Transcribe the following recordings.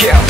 Yeah,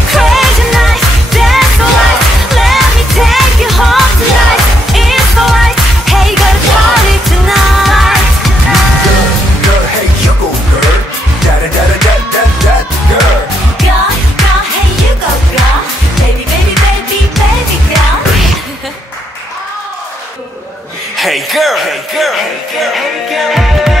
Hey girl, hey girl, hey girl, hey girl.